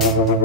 Thank